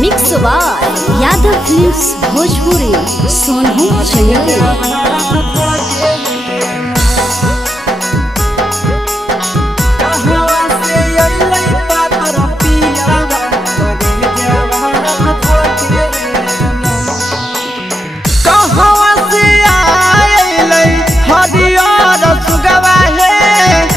Mix Yadav films Bhojpuri Sonu channel.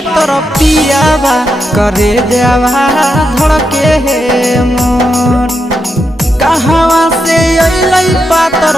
अइलै पातर पियावा करे देवा, धड़के हे मोर से अइलै पातर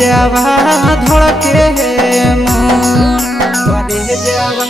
जावा हे मोर करे जावा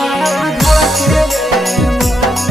धड़के हे मोर।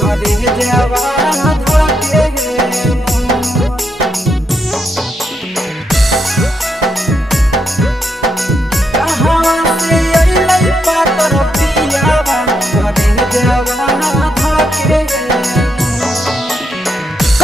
करे जावा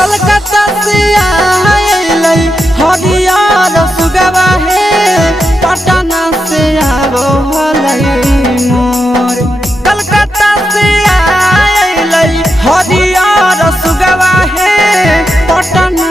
कलकत्ता से आइलै हरियर से आबो मोर। कलकत्ता से आइलै हरियर सुगवा हे पटना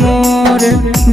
मोर।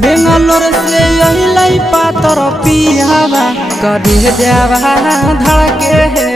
बेंगलोर से अइलै पातर पियावा करी देवा धड़के हे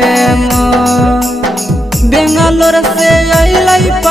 मोर। बेंगलोर से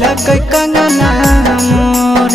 लैलक कंगना मोर।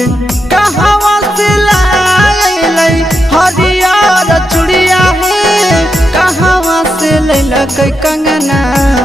कहवा से हरियर चुड़िया हे। लैलक कंगना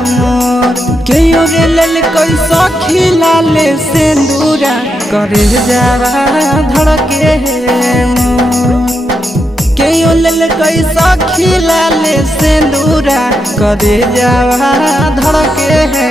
मोर? केयो रे लेल कैसा खिलाले सिंदूरा करे जावा धड़के हे सिंदूरा करे जावा धड़के है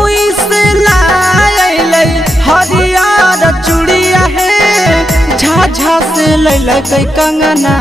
झाझा से लैलक कंगना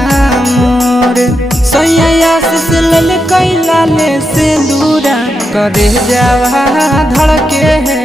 मोर। से लेल लाले से दूरा करे जावा धड़के हे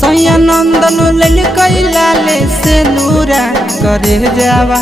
सैया नंदन लेल कैलाले से दूरा करे जावा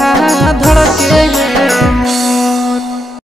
धड़के हे